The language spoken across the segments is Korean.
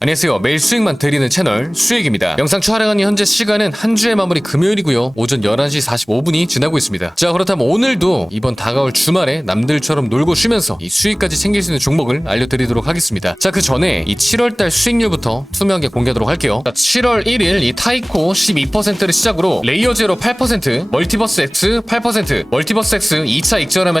안녕하세요. 매일 수익만 드리는 채널 수익입니다. 영상 촬영하는 현재 시간은 한 주의 마무리 금요일이고요. 오전 11시 45분이 지나고 있습니다. 자, 그렇다면 오늘도 이번 다가올 주말에 남들처럼 놀고 쉬면서 이 수익까지 챙길 수 있는 종목을 알려드리도록 하겠습니다. 자, 그 전에 이 7월달 수익률부터 투명하게 공개하도록 할게요. 자, 7월 1일 이 타이코 12%를 시작으로 레이어 제로 8%, 멀티버스 X 8%, 멀티버스 X 2차 익절하면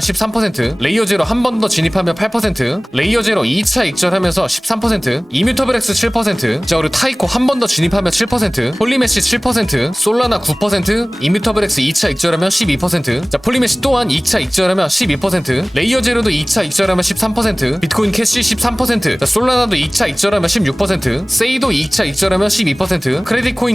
13%, 레이어 제로 한 번 더 진입하면 8%, 레이어 제로 2차 익절하면서 13%, 이뮤터블 X 7%, 자 그리고 타이코 한 번 더 진입하면 7%, 폴리메시 7%, 솔라나 9%, 이뮤터블 X 2차 익절하면 12%, 자 폴리메시 또한 2차 익절하면 12%, 레이어 제로도 2차 익절하면 13%, 비트코인 캐시 13%, 자 솔라나도 2차 익절하면 16%, 세이도 2차 익절하면 12%, 크레딧 코인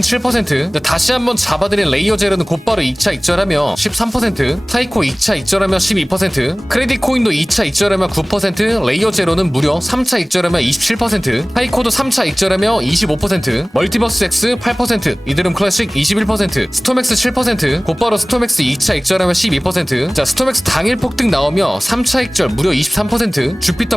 7%, 자, 다시 한번 잡아드린 레이어 제로는 곧바로 2차 익절하면 13%, 타이코 2차 익절하면 12%, 크레딧 코인도 2차 익절하면 9%, 레이어 제로는 무려 3차 익절하면 27%, 타이코도 3차 익절하며 25%, 멀티버스 X 8%, 이드름 클래식 21%, 스톰엑스 7%, 곧바로 스톰엑스 2차 익절하며 12%, 자 스톰엑스 당일 폭등 나오며 3차 익절 무려 23%, 주피터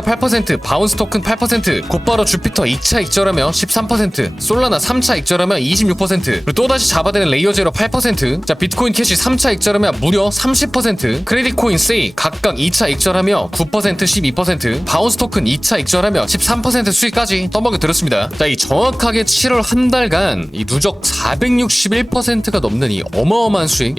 8%, 바운스 토큰 8%, 곧바로 주피터 2차 익절하며 13%, 솔라나 3차 익절하며 26%, 그리고 또다시 잡아대는 레이어 제로 8%, 자 비트코인 캐시 3차 익절하며 무려 30%, 크레딧 코인 세이 각각 2차 익절하며 9% 12%, 바운스 토큰 2차 익절하며 13% 수익까지 떠먹여 들었습니다. 자, 이 정확하게 7월 한 달간 이 누적 461%가 넘는 이 어마어마한 수익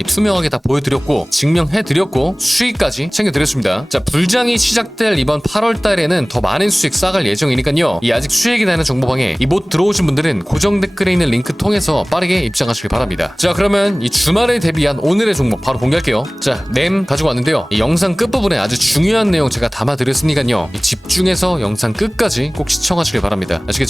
이 투명하게 다 보여드렸고 증명해드렸고 수익까지 챙겨드렸습니다. 자, 불장이 시작될 이번 8월 달에는 더 많은 수익 쌓아갈 예정이니까요. 이 아직 수익이 나는 정보방에 이 못 들어오신 분들은 고정 댓글에 있는 링크 통해서 빠르게 입장하시길 바랍니다. 자, 그러면 이 주말에 대비한 오늘의 종목 바로 공개할게요. 자, 램 가지고 왔는데요. 이 영상 끝부분에 아주 중요한 내용 제가 담아드렸으니까요. 이 집중해서 영상 끝까지 꼭 시청하시길 바랍니다. 아시겠죠?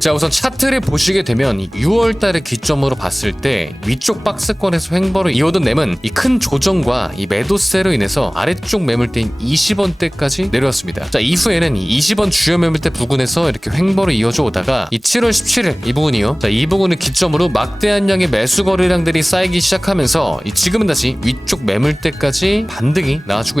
자, 우선 차트를 보시게 되면 이 6월 달을 기점으로 봤을 때 위쪽 박스권에서 횡보를 이어던 램은 이 큰 조정과 이 매도세로 인해서 아래쪽 매물대인 20원대까지 내려왔습니다. 자, 이후에는 이 20원 주요 매물대 부근에서 이렇게 횡보를 이어져 오다가 이 7월 17일 이 부분이요. 자, 이 부분을 기점으로 막대한 양의 매수 거래량들이 쌓이기 시작하면서 이 지금은 다시 위쪽 매물대까지 반등이 나와주고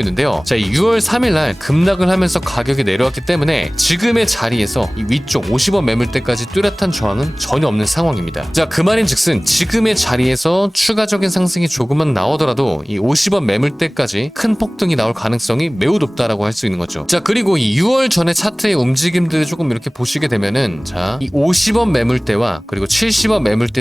있는데요. 자, 이 6월 3일 날 급락을 하면서 가격이 내려왔기 때문에 지금의 자리에서 이 위쪽 50원 매물 대까지 뚜렷한 저항은 전혀 없는 상황입니다. 자, 그 말인즉슨 지금의 자리에서 추가적인 상승이 조금만 나오더라도 이 50원 매물대까지 큰 폭등이 나올 가능성이 매우 높다라고 할 수 있는 거죠. 자, 그리고 이 6월 전에 차트의 움직임들을 조금 이렇게 보시게 되면은 자, 이 50원 매물대와 그리고 70원 매물대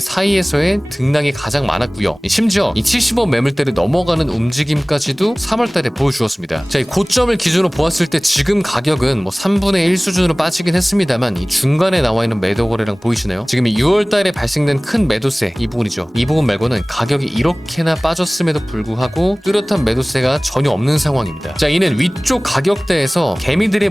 사이에서의 등락이 가장 많았고요. 이 심지어 이 70원 매물대를 넘어가는 움직임까지도 3월 달에 보여주었습니다. 자, 이 고점을 기준으로 보았을 때 지금 가격은 뭐 3분의 1 수준으로 빠지긴 했습니다만 이 중간에 나와 있는 매도 거래량 보이시나요? 지금 이 6월 달에 발생된 큰 매도세 이 부분이죠. 이 부분 말고는 가격이 이렇게나 빠졌음에도 불구하고 뚜렷한 매도세가 전혀 없는 상황입니다. 자, 이는 위쪽 가격대에서 개미들의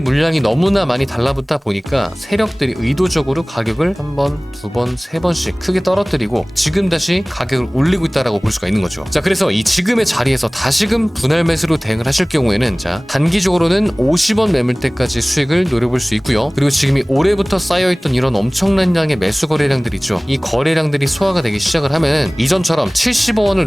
물량이 너무나 많이 달라붙다 보니까 세력들이 의도적으로 가격을 한 번, 두 번, 세 번씩 크게 떨어뜨리고 지금 다시 가격을 올리고 있다라고 볼 수가 있는 거죠. 자, 그래서 이 지금의 자리에서 다시금 분할 매수로 대응을 하실 경우에는 자, 단기적으로는 50원 매물대까지 수익을 노려볼 수 있고요. 그리고 지금이 올해부터 쌓여있던 이런 엄청난 양의 매수 거래량들 있죠. 이 거래량들이 소화가 되기 시작을 하면 이전처럼 70원을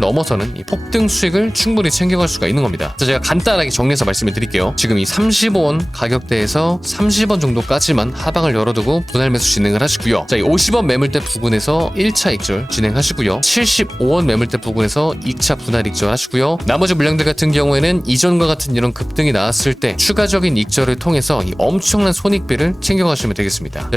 넘어서는 이 폭등 수익을 충분히 챙겨갈 수가 있는 겁니다. 자, 제가 간단하게 정리해서 말씀을 드릴게요. 지금 이 35원 가격대에서 30원 정도까지만 하방을 열어두고 분할 매수 진행을 하시고요. 자, 이 50원 매물대 부근에서 1차 익절 진행하시고요. 75원 매물대 부근에서 2차 분할 익절 하시고요. 나머지 물량들 같은 경우에는 이전과 같은 이런 급등이 나왔을 때 추가적인 익절을 통해서 이 엄청난 손익비를 챙겨가시면 되겠습니다. 자,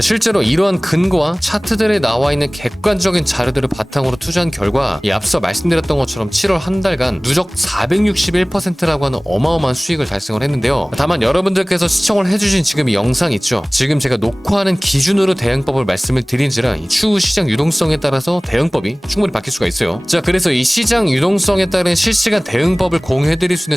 실제로 이러한 근거와 차트들에 나와 있는 객관적인 자료들을 바탕으로 투자한 결과 이 앞서 말씀드렸던 것처럼 7월 한 달간 누적 461%라고 하는 어마어마한 수익을 달성을 했는데요. 다만 여러분들께서 시청을 해주신 지금 이 영상 있죠. 지금 제가 녹화하는 기준으로 대응법을 말씀을 드린지라 이 추후 시장 유동성에 따라서 대응법이 충분히 바뀔 수가 있어요. 자, 그래서 이 시장 유동성에 따른 실시간 대응법을 공유해드릴 수 있는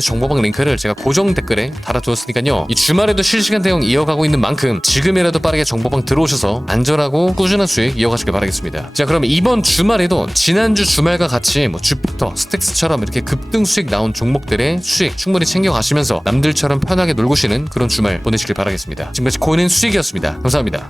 정보방 링크를 제가 고정 댓글에 달아두었으니까요. 이 주말에도 실시간 대응 이어가고 있는 만큼 지금이라도 빠르게 정보방 들어오셔서 안전하고 꾸준한 수익 이어가시길 바라겠습니다. 자, 그러면 이번 주말에도 지난주 주말과 같이 뭐 주피터, 스택스처럼 이렇게 급등 수익 나온 종목들의 수익 충분히 챙겨가시면서 남들처럼 편하게 놀고 쉬는 그런 주말 보내시길 바라겠습니다. 지금까지 고인은 수익이었습니다. 감사합니다.